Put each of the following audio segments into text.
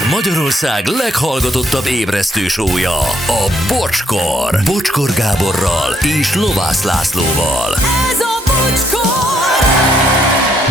Ez Magyarország leghallgatottabb ébresztő sója, a Bocskor. Bocskor Gáborral és Lovász Lászlóval. Ez a bocskor!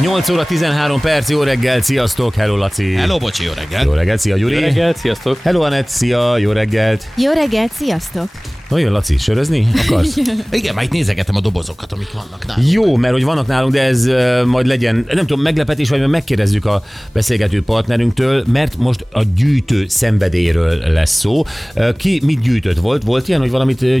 8 óra 13 perc, jó reggel, sziasztok, hello Laci. Hello, bocsi, jó reggel. Jó reggelt, szia Gyuri. Jó reggelt, sziasztok! Hello Anett, szia, jó reggelt. Jó reggelt, sziasztok! Na jön Laci, sörözni akarsz? Igen, már itt nézegetem a dobozokat, amik vannak nálunk. Jó, mert hogy vannak nálunk, de ez uh, majd legyen, nem tudom, meglepetés, vagy megkérdezzük a beszélgető partnerünktől, mert most a gyűjtő szenvedélyről lesz szó. Uh, ki mit gyűjtött? Volt, volt ilyen, hogy valamit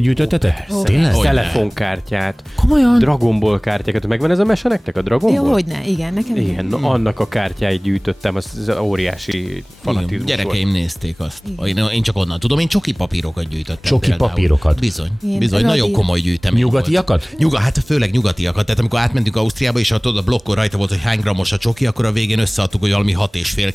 gyűjtöttetek? Tényleg? Hogy ne. Telefonkártyát, Komolyan? Dragon Ball kártyákat. Megvan ez a mese nektek, a Dragon Jó, Ball? hogy ne, igen, nekem Igen, na, annak a kártyáit gyűjtöttem, az, az óriási fanatizmus Igen, Gyerekeim nézték azt. Én, én csak onnan tudom, én csoki papírokat gyűjtöttem. Csoki például. Papírokat? Bizony, Ilyen bizony, radír- nagyon komoly gyűjtemény Nyugatiakat? Volt. Nyuga, hát főleg nyugatiakat. Tehát amikor átmentünk Ausztriába, és ott a blokkon rajta volt, hogy hány grammos a csoki, akkor a végén összeadtuk, hogy valami 6,5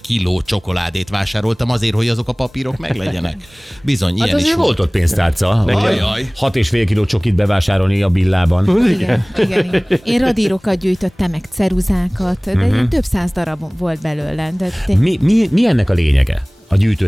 kiló csokoládét vásároltam azért, hogy azok a papírok meglegyenek. Bizony, Hát ilyen is azért volt ott pénztárca. Ajaj. 6 és fél kiló csokit bevásárolni a billában. igen, igen, igen. Én radírokat gyűjtöttem, meg ceruzákat, de ilyen több száz darab volt belőle. De tény- Mi, mi, mi ennek a lényege? A gyűjtő.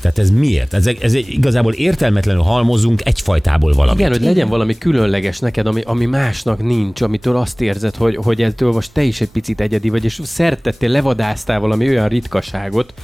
Tehát ez miért? Ez, ez egy, igazából értelmetlenül halmozunk egyfajtából valamit. Igen, hogy legyen valami különleges neked, ami, ami másnak nincs, amitől azt érzed, hogy, hogy ettől most te is egy picit egyedi vagy, és szertettél, levadáztál valami olyan ritkaságot,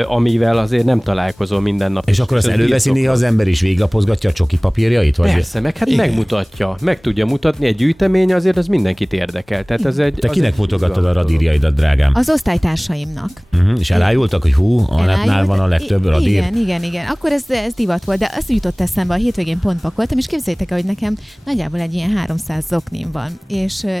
amivel azért nem találkozol minden nap. és akkor azt ez előveszi néha az ember is végiglapozgatja a csoki papírjait? Vagy Persze, meg hát Igen. megmutatja, meg tudja mutatni, egy gyűjtemény azért az mindenkit érdekel. Tehát ez egy, Te az kinek egy mutogattad a radírjaidat, drágám? Az osztálytársaimnak. Uh-huh. És elájultak, hogy hú, a Elájult- van a legtöbb I- radír. Igen, igen, igen. Akkor ez, ez divat volt, de azt jutott eszembe, a hétvégén pont pakoltam, és képzeljétek el, hogy nekem nagyjából egy ilyen 300 zoknim van, és uh,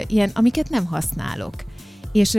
ilyen, amiket nem használok. És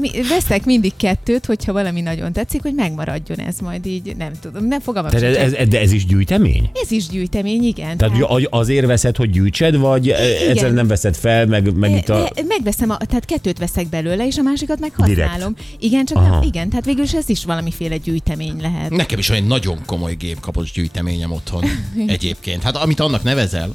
mi, veszek mindig kettőt, hogyha valami nagyon tetszik, hogy megmaradjon ez majd így, nem tudom, nem fogalmam Tehát ez, ez, de ez is gyűjtemény? ez is gyűjtemény, igen. Tehát hogy azért veszed, hogy gyűjtsed, vagy egyszerűen nem veszed fel, meg, meg itt a... E- e- Megveszem, a, tehát kettőt veszek belőle, és a másikat meg Direkt. használom. Igen, csak Aha. nem, igen, tehát végül is ez is valamiféle gyűjtemény lehet. Nekem is egy nagyon komoly gépkapos gyűjteményem otthon egyébként. Hát amit annak nevezel,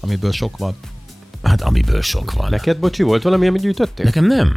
amiből sok van. Hát amiből sok van. Neked, bocsi, volt valami, amit gyűjtöttél? Nekem nem.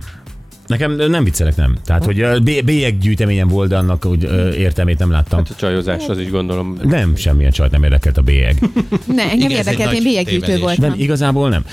Nekem nem viccelek, nem. Tehát, hogy ö, bé- bélyeg gyűjteményem volt, de annak hogy értelmét nem láttam. Hát a csajozás, az is gondolom. Nem, semmilyen csajt nem érdekelt a bélyeg. Ne, engem Igen, érdekelt, én bélyeggyűjtő voltam. Nem, igazából nem.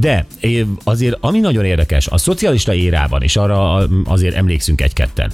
De azért, ami nagyon érdekes, a szocialista érában, és arra azért emlékszünk egy-ketten.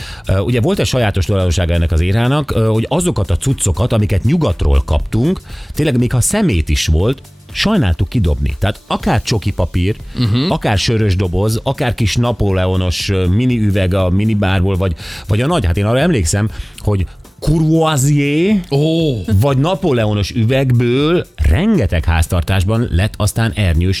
Ugye volt egy sajátos tulajdonsága ennek az érának, hogy azokat a cuccokat, amiket nyugatról kaptunk, tényleg még ha szemét is volt, sajnáltuk kidobni. Tehát akár csoki papír, uh-huh. akár sörös doboz, akár kis napóleonos mini üveg a minibárból, vagy, vagy a nagy, hát én arra emlékszem, hogy Courvoisier, Ó, vagy napóleonos üvegből rengeteg háztartásban lett aztán ernyős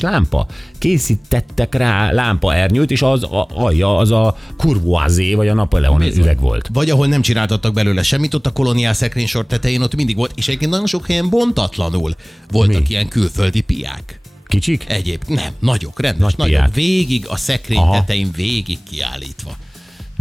lámpa. Készítettek rá lámpa ernyőt, és az a alja az a Courvoisier, vagy a napóleon Bizony. üveg volt. Vagy ahol nem csináltattak belőle semmit, ott a koloniál szekrénysor tetején ott mindig volt, és egyébként nagyon sok helyen bontatlanul voltak Mi? ilyen külföldi piák. Kicsik? Egyéb, nem, nagyok, rendes, Nagy nagyok. piák. Végig a szekrény Aha. tetején végig kiállítva.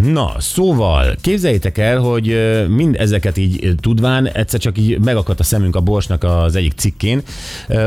Na, szóval képzeljétek el, hogy mind ezeket így tudván, egyszer csak így megakadt a szemünk a Borsnak az egyik cikkén.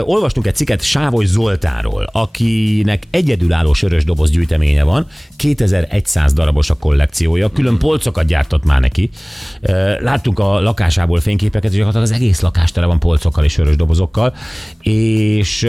Olvastunk egy cikket Sávoly Zoltánról, akinek egyedülálló sörös doboz gyűjteménye van, 2100 darabos a kollekciója, külön polcokat gyártott már neki. Ö, Láttunk a lakásából fényképeket, és gyakorlatilag az egész lakás tele van polcokkal és sörös dobozokkal, és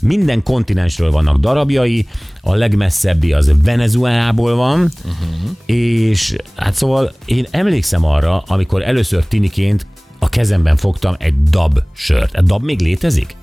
minden kontinensről vannak darabjai, a legmesszebbi az Venezuelából van, uh-huh. és hát szóval én emlékszem arra, amikor először tiniként a kezemben fogtam egy dab sört. A dab még létezik?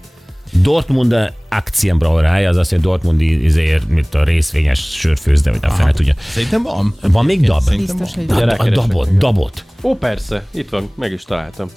Dortmund Aktienbrauerei, az azt mondja, Dortmundi izért, mint a részvényes sörfőzde, vagy a fene tudja. Szerintem van. Van még dab? Szerintem Biztos, van. hogy A, a dabot, dabot. Ó, persze, itt van, meg is találtam.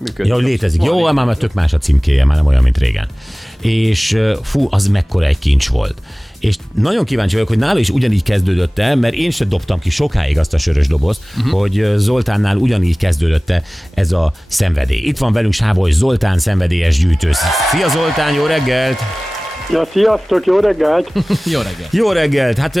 Működik. Ja, hogy létezik. Van Jó, már, már tök más a címkéje, már nem olyan, mint régen. És fú, az mekkora egy kincs volt. És nagyon kíváncsi vagyok, hogy nála is ugyanígy kezdődött el, mert én se dobtam ki sokáig azt a sörös dobozt, uh-huh. hogy Zoltánnál ugyanígy kezdődött -e ez a szenvedély. Itt van velünk Sávoly Zoltán, szenvedélyes gyűjtő. Szia Zoltán, jó reggelt! Ja, sziasztok, jó reggelt! Jó reggel. Jó reggelt! Hát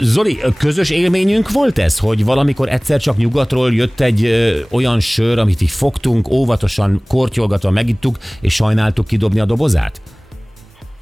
Zoli, közös élményünk volt ez, hogy valamikor egyszer csak nyugatról jött egy ö, olyan sör, amit így fogtunk, óvatosan, kortyolgatva megittuk, és sajnáltuk kidobni a dobozát?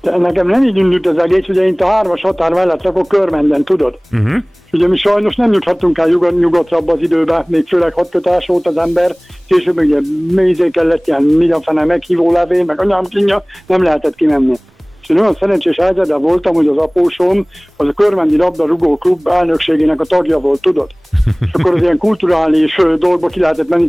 De nekem nem így indult az egész, ugye én a hármas határ mellett lakok körmenden, tudod? Uh-huh. Ugye mi sajnos nem juthattunk el nyugat, nyugatra abba az időbe, még főleg hat kötás volt az ember, később ugye mézé kellett ilyen milyen fene meghívó levél, meg anyám kínja, nem lehetett kimenni. És én olyan szerencsés helyzetben voltam, hogy az apósom az a Körmendi Labdarúgó Klub elnökségének a tagja volt, tudod? És akkor az ilyen kulturális dolgokba ki lehetett menni,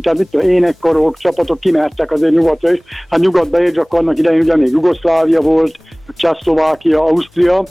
tehát mit tudom, énekkarok, csapatok kimertek azért nyugatra is. Hát nyugatba érts, akkor annak idején ugye még Jugoszlávia volt, Csehszlovákia, Ausztria,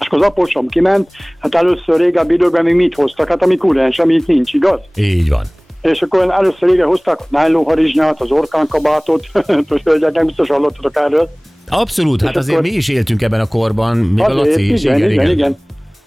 és akkor az apósom kiment, hát először régebbi időkben még mit hoztak, hát ami kurens, ami itt nincs, igaz? Így van. És akkor először régen hozták a nájlóharizsnyát, az orkánkabátot, most hölgyeknek biztos hallottatok erről. Abszolút, hát azért akkor- mi is éltünk ebben a korban, még a Azért, Laci is. igen, igen, igen.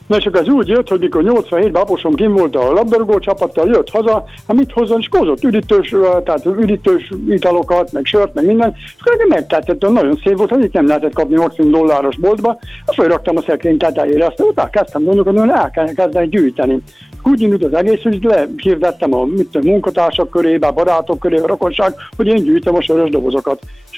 Na akkor ez úgy jött, hogy mikor 87-ben aposom kim volt a labdarúgó csapattal, jött haza, hát mit hozzon, és hozott üdítős, tehát üdítős italokat, meg sört, meg minden, és akkor nekem megtettettem, nagyon szép volt, hogy itt nem lehetett kapni maximum dolláros boltba, azt felraktam a szekrény tetejére, aztán utána kezdtem gondolkodni, hogy el kell kezdeni gyűjteni. Úgy indult az egész, hogy lehirdettem a mit tudom, munkatársak körébe, a barátok körébe, rokonság, hogy én gyűjtöm a sörös dobozokat. És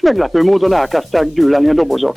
meglepő módon elkezdtek gyűlölni a dobozok.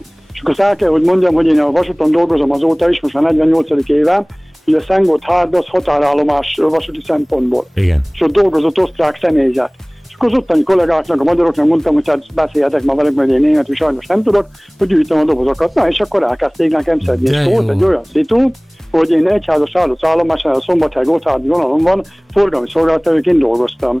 Akkor el kell, hogy mondjam, hogy én a vasúton dolgozom azóta is, most már 48. éve, ugye Szengott Hárd az határállomás vasúti szempontból. Igen. És ott dolgozott osztrák személyzet. És akkor az ottani kollégáknak, a magyaroknak mondtam, hogy hát beszéljetek ma velük, mert én németül sajnos nem tudok, hogy gyűjtöm a dobozokat. Na, és akkor elkezdték nekem szedni. De És volt egy olyan szitu, hogy én egyházas állott állomásnál a Szombathely Gotthárdi vonalon van, forgalmi szolgáltatóként dolgoztam.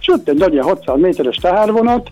És ott egy nagy ilyen 600 méteres tehervonat,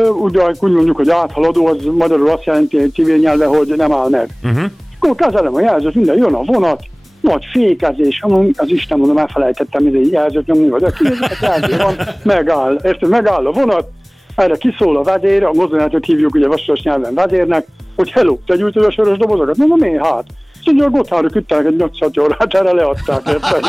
ugye úgy mondjuk, hogy áthaladó, az magyarul azt jelenti egy civil nyelve, hogy nem áll meg. Uh-huh. Akkor kezelem a jelzőt, minden jön a vonat, nagy fékezés, az Isten mondom, elfelejtettem ide egy jelzőt nyomni, vagy aki jelző van, megáll, érted, megáll a vonat, erre kiszól a vezér, a mozdonyátot hívjuk ugye vasutas nyelven vezérnek, hogy hello, te gyűjtöd a sörös dobozokat? Mondom, én hát. És mondja, a Gotthárok üttek egy 800 órát, erre leadták, érted?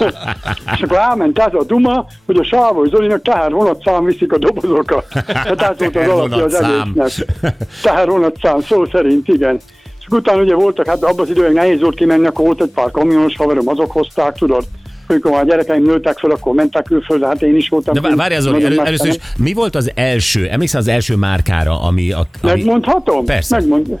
és akkor elment ez a duma, hogy a Sávoj Zolinak tehervonatszám viszik a dobozokat. Hát ez volt az alapja az egésznek. Tehervonatszám, szó szerint, igen. És akkor utána ugye voltak, hát abban az időben nehéz volt kimenni, akkor volt egy pár kamionos haverom, azok hozták, tudod. Amikor már a gyerekeim nőttek fel, akkor mentek külföldre, hát én is voltam. De vá- kint, várjál Zoli, elő, először is, mi volt az első, emlékszel az első márkára, ami... A, ami Megmondhatom? Persze. Megmond.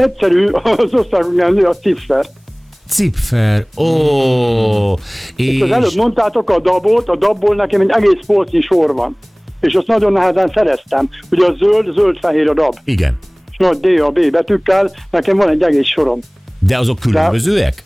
Egyszerű, az országoknál nő a cipfer. Cipfer, ó, és... Az előbb mondtátok a dabot, a dabból nekem egy egész polcnyi sor van. És azt nagyon nehezen szereztem. Ugye a zöld, zöld-fehér a dab. Igen. És nagy D, A, B betűkkel, nekem van egy egész sorom. De azok különbözőek?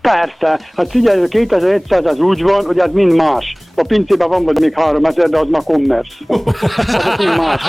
Persze, hát figyelj, a 2100 az úgy van, hogy ez mind más. A pincében van vagy még 3000, de az ma commerce. Az más.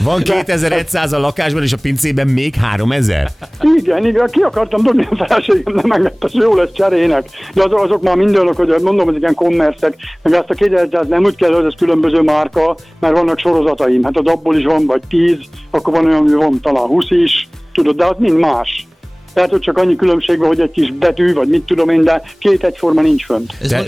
Van 2100 a lakásban, és a pincében még 3000? Igen, igen, ki akartam dobni a feleségem, nem hogy jó lesz cserének. De azok, azok már mindenok, hogy mondom, hogy igen, commerce meg ezt a 2100 nem úgy kell, hogy ez különböző márka, mert vannak sorozataim. Hát az abból is van vagy 10, akkor van olyan, hogy van talán 20 is, tudod, de az mind más. Tehát ott csak annyi különbség van, hogy egy kis betű, vagy mit tudom én, de két egyforma nincs fönt. De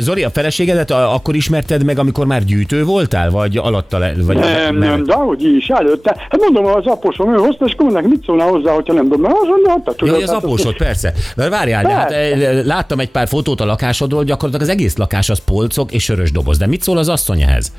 Zoli, a feleségedet akkor ismerted meg, amikor már gyűjtő voltál? Vagy alatta le, vagy Nem, nem, de ahogy is, előtte. Hát mondom, az aposom, ő hozta, és akkor mit szólna hozzá, hogyha nem dobna? Azt mondja, hát te Ja, tudod. hogy az hát apósod, persze. De várjál, de hát Persze. eh, láttam egy pár fotót a lakásodról, gyakorlatilag az egész lakás az polcok és sörös doboz. De mit szól az asszony ehhez?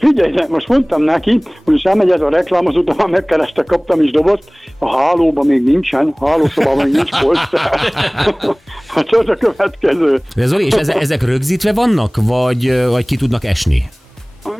Figyelj, most mondtam neki, hogy most elmegy ez a reklám, azután már megkerestek, kaptam is dobozt, a hálóban még nincsen, a hálószobában még nincs polc. hát az a következő. De Zoli, és eze- ezek rögzítve vannak, vagy, vagy ki tudnak esni?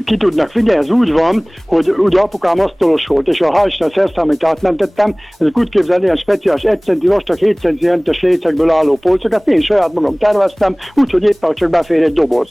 Ki tudnak, figyelj, ez úgy van, hogy ugye apukám asztalos volt, és a hálisten szerszámait átmentettem, ezek úgy képzelni, ilyen speciális 1 centi vastag, 7 centi jentes lécekből álló polcokat, én saját magam terveztem, úgyhogy éppen csak befér egy doboz.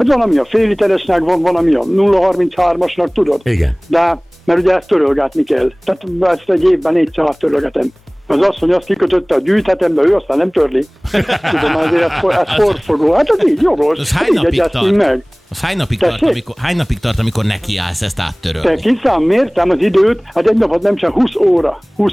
Hát van, ami a fél literesnek van, van, ami a 0,33-asnak, tudod? Igen. De, mert ugye ezt törölgetni kell. Tehát ezt egy évben négyszer törölgetem. Az asszony azt kikötötte, a gyűjthetem, de ő aztán nem törli. Tudom, azért ez, for- ez forfogó. Hát ez így jogos. Az hány így napig egyeztünk tart? meg. Az hány napig, tart, amikor, hány napig tart, amikor nekiállsz ezt Te áttörölni? kiszám, mértem az időt, hát egy napot nem sem 20 óra. 20.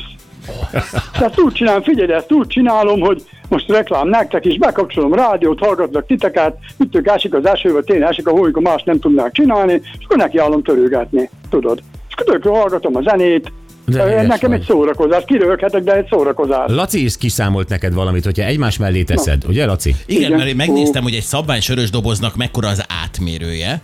Ezt úgy csinálom, figyelj, ezt úgy csinálom, hogy most reklám nektek is, bekapcsolom rádiót, hallgatlak titeket, ütök ásik az eső, vagy tényleg ásik a hó, más nem tudnák csinálni, és akkor nekiállom törőgetni, tudod. És akkor hallgatom a zenét, De Nekem vagy. egy szórakozás, kirölhetek, de egy szórakozás. Laci is kiszámolt neked valamit, hogyha egymás mellé teszed, ugye Laci? Igen, Igen. mert én megnéztem, hogy egy szabvány sörös doboznak mekkora az átmérője,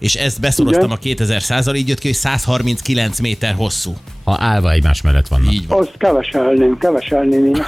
és ezt beszoroztam Igen. a 2100-al, így jött ki, hogy 139 méter hosszú. Ha állva egymás mellett vannak. Így van. Azt keveselném, keveselném én.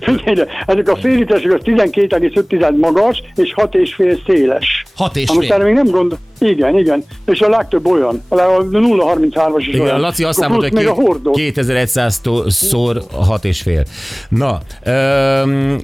figyelj, ezek a félítesek az 12,5 magas és 6,5 széles. Hat és Na most fél. erre még nem gondol. Igen, igen. És a legtöbb olyan. A 0,33-as is Igen, olyan. a Laci azt számolta, hogy hordó. 2100 tó- szor 6 és fél. Na, öm,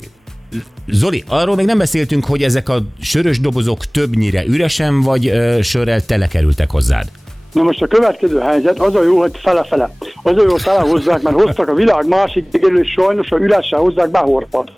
Zoli, arról még nem beszéltünk, hogy ezek a sörös dobozok többnyire üresen vagy ö, sörrel telekerültek hozzád. Na most a következő helyzet, az a jó, hogy fele-fele. Az a jó, hogy telehozzák, mert hoztak a világ másik végéről, és sajnos a üressel hozzák behorpat.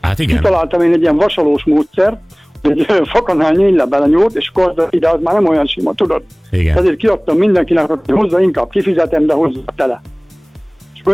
Hát igen. Kitaláltam én egy ilyen vasalós módszert, egy fakanál nyíl belenyúlt, és akkor ide az már nem olyan sima, tudod? Igen. Ezért kiadtam mindenkinek, hogy hozzá inkább kifizetem, de hozzá tele.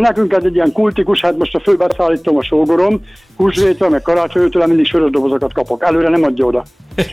Nekünk ez egy ilyen kultikus, hát most a főbeszállítom a sógorom, húsvétre, meg karácsonytől mindig sörös dobozokat kapok. Előre nem adja oda.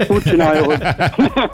Úgy csinálja, hogy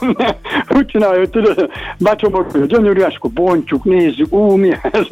úgy csinálja, hogy tudod, becsomagolja gyönyörű, és akkor bontjuk, nézzük, ú, mi ez?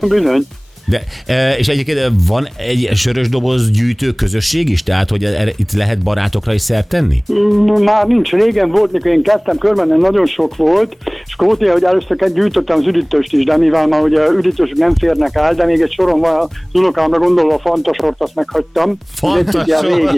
Bizony. De, e, és egyébként e, van egy sörös doboz gyűjtő közösség is, tehát hogy erre, itt lehet barátokra is szert tenni? Mm, Már nincs, régen volt, mikor én kezdtem körbennem, nagyon sok volt, és ilyen, hogy először gyűjtöttem az üdítőst is, de mivel már ugye üdítősök nem férnek el, de még egy soron van az unokámra gondolva a fantasort, azt meghagytam. Ez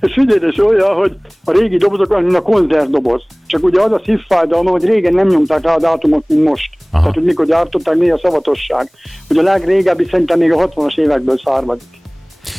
és figyelj, és olyan, hogy a régi dobozok olyan, mint a konzervdoboz. Csak ugye az a szívfájdalma, hogy régen nem nyomták rá a dátumot, mint most. Aha. Tehát, hogy mikor gyártották, mi a szavatosság. Ugye a legrégebbi szerintem még a 60-as évekből származik.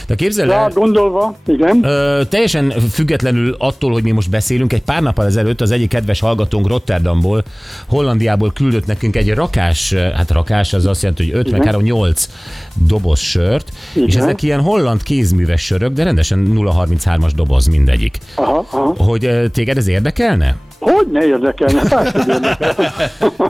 De képzeld el, gondolva, igen. Ö, teljesen függetlenül attól, hogy mi most beszélünk, egy pár nappal ezelőtt az egyik kedves hallgatónk Rotterdamból, Hollandiából küldött nekünk egy rakás, hát rakás az azt jelenti, hogy 5 meg 3, 8 doboz sört, és Igen. ezek ilyen holland kézműves sörök, de rendesen 0,33-as doboz mindegyik. Aha, aha. Hogy téged ez érdekelne? Hogy ne érdekelne? Persze, hogy érdekel.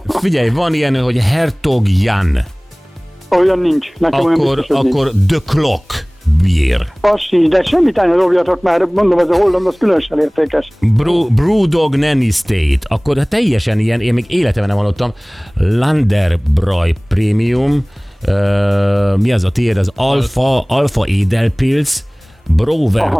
Figyelj, van ilyen, hogy Hertog Jan, Olyan nincs. Nekem olyan akkor, biztos, hogy nincs. akkor The Clock beer. Az sincs, de semmit ne dobjatok már, mondom, ez a holland, az különösen értékes. Brew, Brewdog Nanny State, akkor teljesen ilyen, én még életemben nem hallottam, Landerbräu Premium, uh, mi az a tiéd, az Alfa, Alfa Edelpilz, Brower,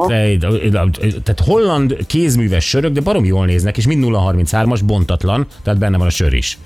tehát holland kézműves sörök, de barom jól néznek, és mind 033-as, bontatlan, tehát benne van a sör is.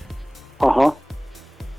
Aha.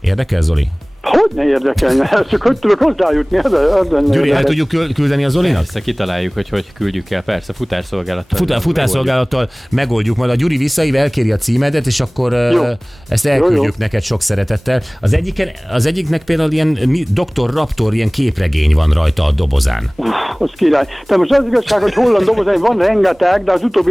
Érdekel, Zoli? Hogy ne érdekelne? Ezt csak hogy tudok hozzájutni? Ez, ez Gyuri, el tudjuk küld- küldeni a Zolinak? Persze, kitaláljuk, hogy hogy küldjük el. Persze, futárszolgálattal. Futá, futárszolgálattal megoldjuk, majd a Gyuri visszaív, elkéri a címedet, és akkor Jó. ezt elküldjük Jó, jó. neked sok szeretettel. Az, egyiken, az egyiknek például ilyen mi- Dr. Raptor, ilyen képregény van rajta a dobozán. Az király. Tehát most az igazság, hogy holland dobozaim van rengeteg, de az utóbbi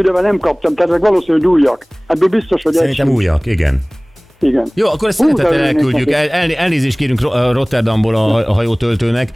időben nem kaptam, tehát valószínűleg újak. Ebből biztos, hogy Szerintem egy újak, igen. Igen. Jó, akkor ezt szeretettel elküldjük. El, el, elnézést kérünk Ro- a Rotterdamból a, a hajótöltőnek,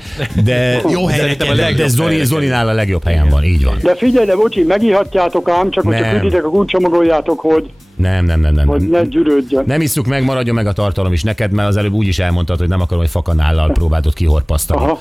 de, Jó helyre de, de, de Zoli, Zolinál a legjobb helyen van, így van. De figyelj, de bocsi, megihatjátok ám, csak hogyha külditek, akkor úgy csomagoljátok, hogy, Nem, nem, nem, nem. hogy ne nem. gyűrődjön. Nem isszuk meg, maradjon meg a tartalom is neked, mert az előbb úgy is elmondtad, hogy nem akarom, hogy fakanállal próbáltod kihorpasztani. Aha.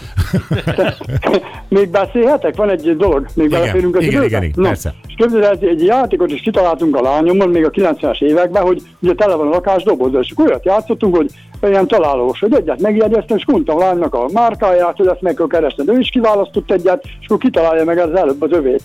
Még beszélhetek? Van egy dolog. Még Igen, beleférünk az igen, időbe? igen, igen, Na, persze. És képzeld, el, egy játékot is kitaláltunk a lányommal még a 90-es években, hogy ugye tele van a lakás dobozzal, és olyat játszottunk, hogy ilyen találós, hogy egyet megjegyeztem, és mondtam a lánynak a márkáját, hogy ezt meg kell keresned. Ő is kiválasztott egyet, és akkor kitalálja meg az előbb az övét.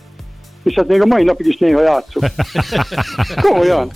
És hát még a mai napig is néha játszunk. Komolyan.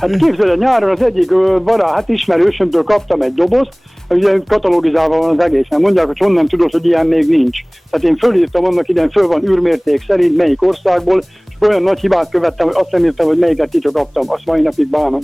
Hát képzeld, el, nyáron az egyik ö, barát, hát ismerősömtől kaptam egy dobozt, ugye katalogizálva van az egész, mert mondják, hogy honnan tudod, hogy ilyen még nincs. Tehát én fölírtam annak idején, föl van űrmérték szerint, melyik országból, és olyan nagy hibát követtem, hogy azt nem írtam, hogy melyiket titok kaptam, azt mai napig bánom.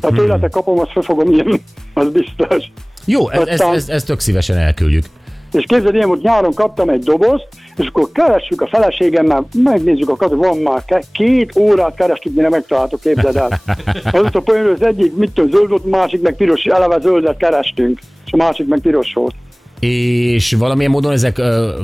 Tehát tőletek kapom, azt fel fogom írni, az biztos. Jó, ezt, Aztán- ezt, ezt tök szívesen elküldjük. És képzeld, én most nyáron kaptam egy dobozt, és akkor keressük a feleségemmel, megnézzük a kat, van már két órát kerestük, mire megtaláltuk, képzeld el. Azóta például az egyik, mit tudom, zöld volt, a másik meg piros, eleve zöldet kerestünk, és a másik meg piros volt. És valamilyen módon ezek ö,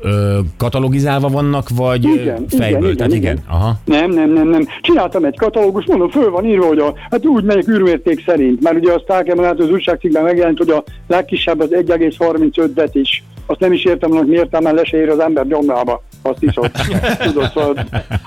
ö, katalogizálva vannak, vagy Igen, fejből? igen, Tehát igen, igen. Aha. Nem, nem, nem, nem. Csináltam egy katalógus, mondom, föl van írva, hogy a, hát úgy megyek űrmérték szerint, mert ugye azt el kell mondani, az újságcikkben megjelent, hogy a legkisebb az 1,35 bet is. Azt nem is értem, hogy miért nem lesér az ember gyomrába. Azt is. Tudod, szóval,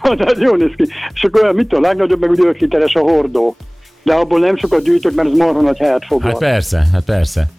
tehát jól néz ki. És akkor mit a legnagyobb, meg ugye 5 literes a hordó. De abból nem sokat gyűjtök, mert ez marha nagy helyet foglal. Hát persze, hát persze.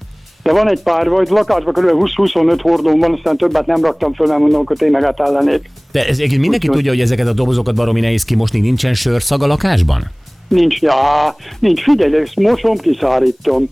De van egy pár, vagy lakásban kb. 20-25 hordóm van, aztán többet nem raktam föl, nem mondom, hogy tényleg átellenék. De ez mindenki Úgyhogy- tudja, hogy ezeket a dobozokat baromi nehéz kimosni, nincsen sörszag a lakásban? Nincs, já, nincs, figyelj, ezt mosom, kiszárítom.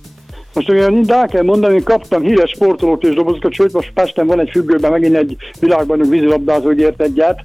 Most olyan, de el kell mondani, hogy kaptam híres sportolók és dobozokat, sőt most Pesten van egy függőben megint egy világbajnok vízilabdázó ígért egyet,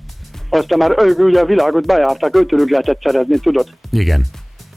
aztán már ők ugye a világot bejárták, ötölük lehetett szerezni, tudod? Igen.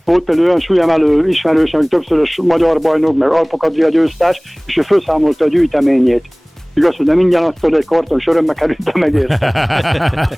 Volt például olyan súlyemelő ismerős, ami többszörös magyar bajnok, meg Alpakadria győztes, és ő felszámolta a gyűjteményét. Igaz, hogy nem ingyen adtad egy karton sörömbe került, de megérte.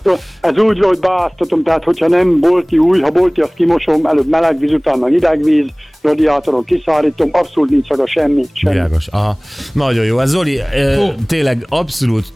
Ez úgy volt, hogy beáztatom, tehát hogyha nem bolti új, ha bolti, azt kimosom, előbb meleg víz, utána hideg víz, radiátoron kiszárítom, abszolút nincs szaga semmi. semmi. Világos. Aha. Nagyon jó. Ez Zoli, ö, tényleg abszolút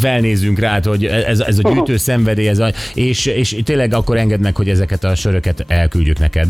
felnézünk rá, hogy ez, ez a gyűjtő szenvedély, ez a, és, és tényleg akkor engedd meg, hogy ezeket a söröket elküldjük neked.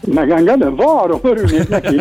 Megengedem? Várom, örülnék neki.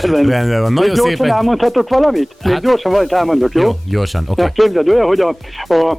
Rendben van. Nagyon Még gyorsan szépen- elmondhatok valamit? Még Hát- gyorsan valamit elmondok, jó? Jó, gyorsan, oké. Ja, képzeld, olyan, hogy a, a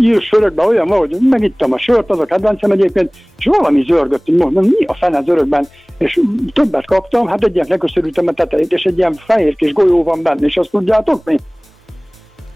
ír sörökben olyan van, hogy megittam a sört, az a kedvencem egyébként, és valami zörgött, hogy mondom, mi a fene zörögben, és többet kaptam, hát egy ilyen leköszörültem a tetejét, és egy ilyen fehér kis golyó van benne, és azt tudjátok mi?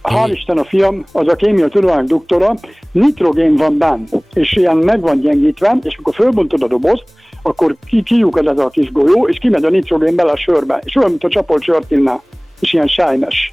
Hál' Isten a fiam, az a kémia tudomány doktora, nitrogén van benne, és ilyen meg van gyengítve, és amikor fölbontod a dobozt, akkor ki, kiukad ez a kis golyó, és kimegy a nitrogén bele a sörbe, és olyan, mint a csapolt sört innál, és ilyen sájmes.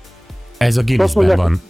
Ez a Guinnessben mondják- van.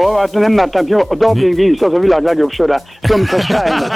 Ó, hát nem mertem ki, a Dublin Guinness az a világ legjobb söre. Tudom, a sájmes.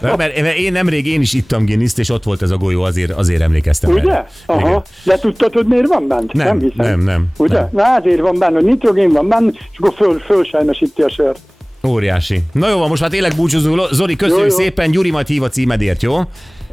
Mert, mert én nemrég én is ittam Guinness-t, és ott volt ez a golyó, azért, azért emlékeztem Ugye? erre. Aha. Igen. De tudtad, hogy miért van bent? Nem, hiszem. nem, nem, Ugye? nem. Na azért van benne, hogy nitrogén van benne, és akkor föl, fölsájmesíti a sört. Óriási. Na jó van, most már tényleg búcsúzunk. Zoli, köszönjük Jó, jó. szépen, Gyuri majd hív a címedért, jó?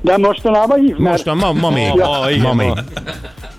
De mostanában hív, mert... Most ma, ma még. Ma, ma, igen, ma még.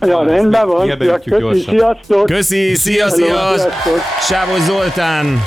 Ja, rendben van. Ja, köszi, gyorsan. sziasztok! Köszi, szia, szia! sziasztok. Sávos Zoltán,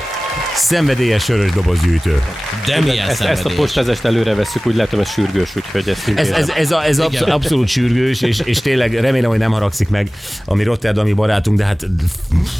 szenvedélyes sörös dobozgyűjtő. De milyen Ezt, ezt a postázest előre vesszük, úgy látom, ez sürgős, úgyhogy ezt Ez, ez, ez, a, ez absz- abszolút sürgős, és, és tényleg remélem, hogy nem haragszik meg a mi rotterdami barátunk, de hát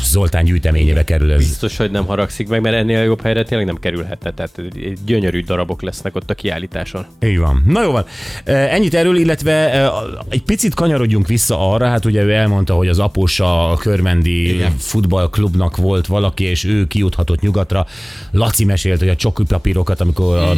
Zoltán gyűjteményébe kerül ez. Biztos, hogy nem haragszik meg, mert ennél jobb helyre tényleg nem kerülhetne. Tehát gyönyörű darabok lesznek ott a kiállításon. Így van. Na jó van. Ennyit erről, illetve egy picit kanyarodjunk vissza arra, hát ugye ő elmondta, hogy az aposa a Körmendi Igen. futballklubnak volt valaki, és ő kijuthatott nyugatra. Laci mesélt, hogy a csokipapírokat, amikor a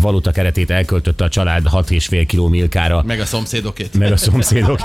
valuta keretét elköltötte a család 6,5 kiló milkára, Meg a szomszédokét. meg a szomszédok,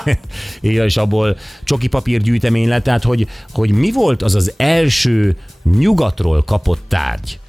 Igen, és abból csoki papír gyűjtemény lett, tehát hogy, hogy mi volt az az első nyugatról kapott tárgy,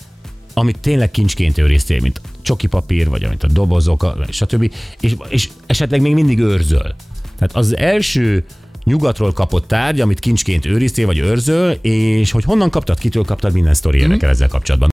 amit tényleg kincsként őriztél, mint csoki papír, vagy amit a dobozok, stb. És, és esetleg még mindig őrzöl. Tehát az első nyugatról kapott tárgy, amit kincsként őriztél, vagy őrzöl, és hogy honnan kaptad, kitől kaptad, minden sztori érdekel ezzel kapcsolatban.